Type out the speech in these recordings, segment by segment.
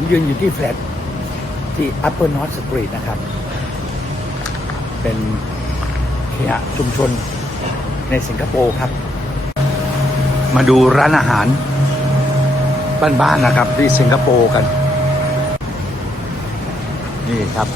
ผมยืนอยู่ที่แฟลตที่ Upper North Street นะครับ เป็นเคหะชุมชนในสิงคโปร์ครับ มาดูร้านอาหาร บ้านๆนะครับ ที่สิงคโปร์กัน นี่ครับ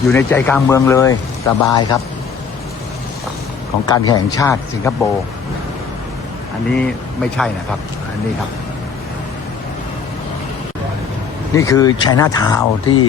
อยู่ในใจกลางเมืองเลยสบายครับ ของการแข่งชาติสิงคโปร์อันนี้ไม่ใช่นะครับ อันนี้ครับ นี่คือช i น่าทาวที่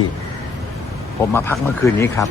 ผมมาพักเมื่อคืนนี้ครับ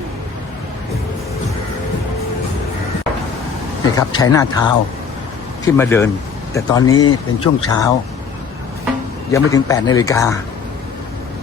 นี่ครับช i น่าทาวที่มาเดิน แต่ตอนนี้เป็นช่วงเช้า ยังไม่ถึง8นาฬิกา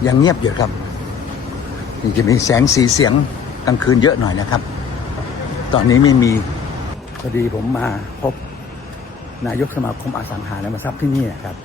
ยังเงียบอยู่ครับ นี่จะมีแสงสีเสียงกลางคืนเยอะหน่อยนะครับ ตอนนี้ไม่มีพอดีผมมาพบนายกสมาคมอสังหาริมทรัพย์ที่นี่ครับ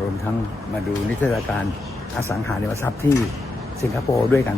รวมทั้งมาดูนิทรรศการ อสังหาริมทรัพย์ที่สิงคโปร์ด้วยกัน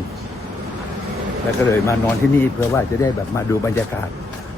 แล้วก็เลยมานอนที่นี่เพื่อว่าจะได้แบบมาดูบรรยากาศ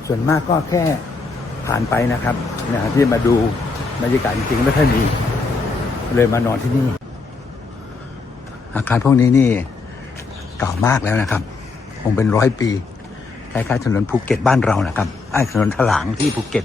ส่วนมากก็แค่ผ่านไปนะครับนะที่มาดูบรรยากาศจริงๆไม่ค่อยมี เลยมานอนที่นี่ อาคารพวกนี้นี่เก่ามากแล้วนะครับ คงเป็นร้อยปีคล้ายๆถนนภูเก็ตบ้านเรานะครับไอ้ถนนถลางที่ภูเก็ต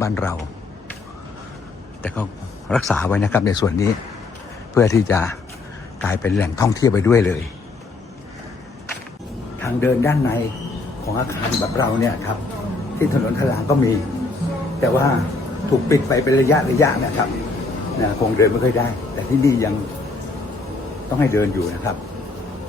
บ้านเรา แต่ก็รักษาไว้นะครับในส่วนนี้เพื่อที่จะ กลายเป็นแหล่งท่องเที่ยวไปด้วยเลย ทางเดินด้านในของอาคารแบบเราเนี่ยครับ ที่ถนนถลางก็มี แต่ว่าถูกปิดไปเป็นระยะระยะนะครับนะคงเดินไม่ค่อยได้ แต่ที่นี่ยังต้องให้เดินอยู่นะครับ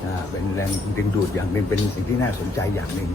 อ่าเป็นแรงดึงดูดอย่างหนึ่งเป็นสิ่งที่น่าสนใจอย่างหนึ่ง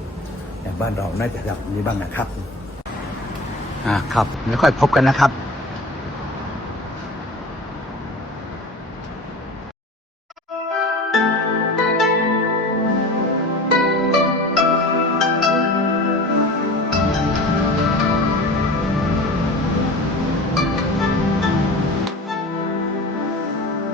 อย่างบ้านเราน่าจะทำนี้บ้างนะครับอ่าครับแล้วค่อยพบกันนะครับ